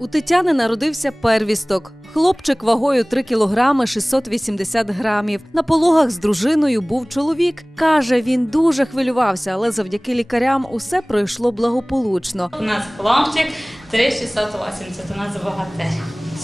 У Тетяни народився первісток. Хлопчик вагою 3 кілограми 680 грамів. На пологах з дружиною був чоловік. Каже, він дуже хвилювався, але завдяки лікарям усе пройшло благополучно. У нас хлопчик 3680, у нас богатир.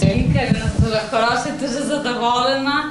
Лікар у нас дуже хороший, дуже задоволена.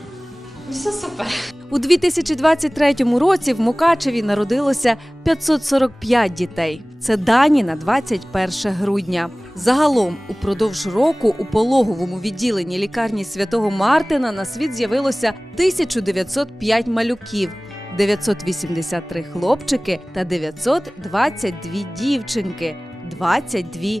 Все супер. У 2023 році в Мукачеві народилося 545 дітей. Це дані на 21 грудня. Загалом, упродовж року у пологовому відділенні лікарні святого Мартина на світ з'явилося 1905 малюків, 983 хлопчики та 922 дівчинки, 22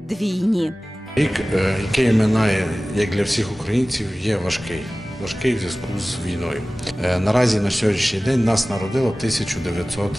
двійні. Рік, е, який минає, як для всіх українців, є важкий. Важкий в зв'язку з війною. Е, Наразі на сьогоднішній день нас народило 1900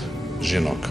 жінок.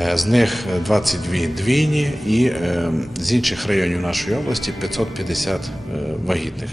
Е, З них 22 двійні і е, з інших районів нашої області 550 е, вагітних.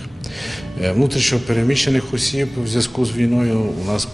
Е, Внутрішньо переміщених осіб в зв'язку з війною у нас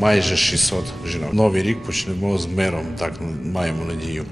майже 600 жінок. Новий рік почнемо з миром, так маємо надію.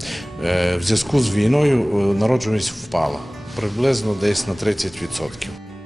Е, В зв'язку з війною е, народжуваність впала приблизно десь на 30%.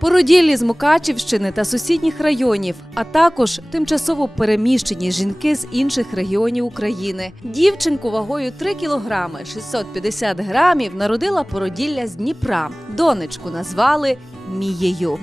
Породіллі з Мукачівщини та сусідніх районів, а також тимчасово переміщені жінки з інших регіонів України. Дівчинку вагою 3 кілограми 650 грамів народила породілля з Дніпра. Донечку назвали Мією.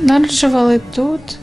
Народжували тут.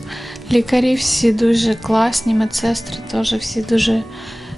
Лікарі всі дуже класні, медсестри теж всі дуже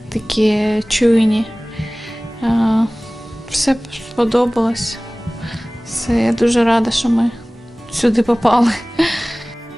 такі чуйні. Все сподобалось. Все, я дуже рада, що ми сюди попали.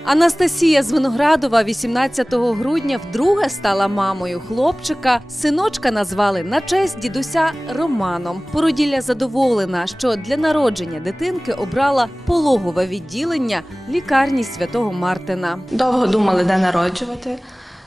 Анастасія з Виноградова 18 грудня вдруге стала мамою хлопчика. Синочка назвали на честь дідуся Романом. Породілля задоволена, що для народження дитинки обрала пологове відділення лікарні святого Мартина. Довго думали, де народжувати,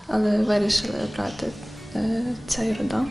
але вирішили обрати е, цей роддом.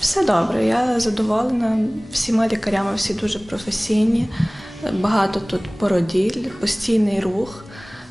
Все добре, я задоволена всіма лікарями, всі дуже професійні. Багато тут породіль, постійний рух.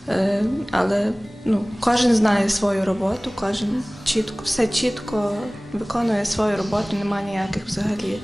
Е, Але ну, кожен знає свою роботу, кожен чітко, все чітко виконує свою роботу, немає ніяких взагалі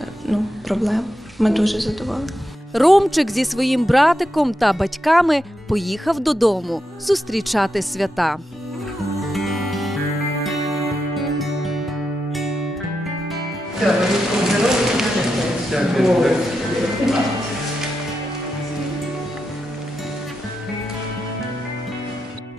е, ну, проблем. Ми дуже задоволені. Ромчик зі своїм братиком та батьками поїхав додому зустрічати свята.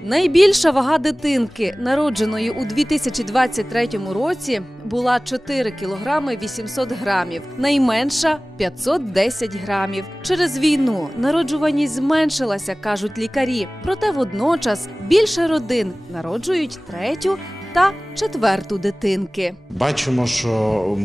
Найбільша вага дитинки, народженої у 2023 році, була 4 кілограми 800 грамів, найменша 510 грамів. Через війну народжуваність зменшилася, кажуть лікарі. Проте водночас більше родин народжують третю та четверту дитинки. Бачимо, що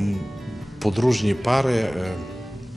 подружні пари е,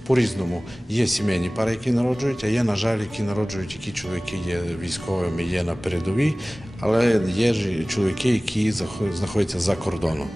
по-різному. Є сімейні пари, які народжують, а є, на жаль, які народжують, які чоловіки є військовими, є на передовій, але є чоловіки, які знаходяться за кордоном.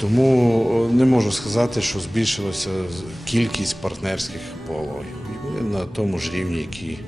Тому не можу сказати, що збільшилася кількість партнерських пологів. На тому ж рівні, які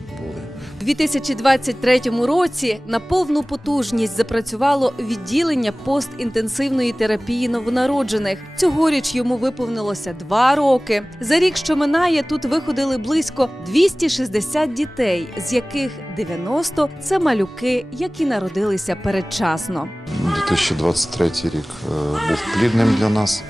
2023 році на повну потужність запрацювало відділення постінтенсивної терапії новонароджених. Цьогоріч йому виповнилося два роки. За рік, що минає, тут виходили близько 260 дітей, з яких 90 – це малюки, які народилися передчасно. 2023 рік е, був плідним для нас.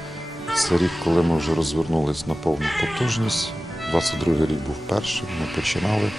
Це рік, коли ми вже розвернулись на повну потужність. 22 рік був першим, ми починали.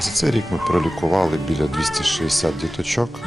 За цей рік ми пролікували біля 260 діточок.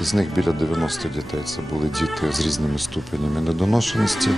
Із них біля 90 дітей це були діти з різними ступенями недоношеності.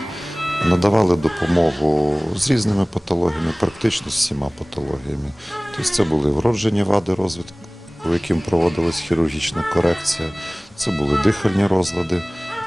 Надавали допомогу з різними патологіями, практично з всіма патологіями. Тобто це були вроджені вади розвитку, по яким проводилась хірургічна корекція. Це були дихальні розлади,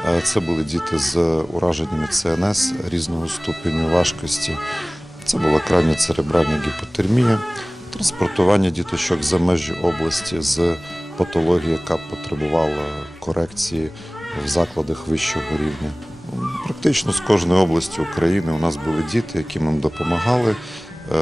е, це були діти з ураженнями ЦНС різного ступеню важкості. Це була крайня церебральна гіпотермія, транспортування діточок за межі області з патології, яка потребувала корекції в закладах вищого рівня. Практично з кожної області України у нас були діти, які нам допомагали, е,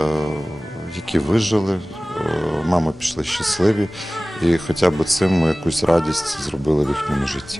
які вижили. Е, Мами пішли щасливі, і хоча б цим ми якусь радість зробили в їхньому житті.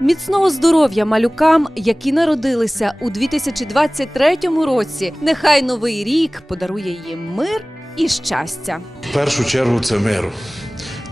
Міцного здоров'я малюкам, які народилися у 2023 році. Нехай новий рік подарує їм мир і щастя. В першу чергу це миру.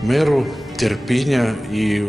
Миру, терпіння і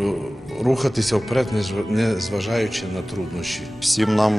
рухатися вперед, не зв- не зважаючи на труднощі. Всім нам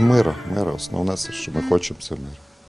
мира, мира. Основне, це, що ми хочемо, це мир.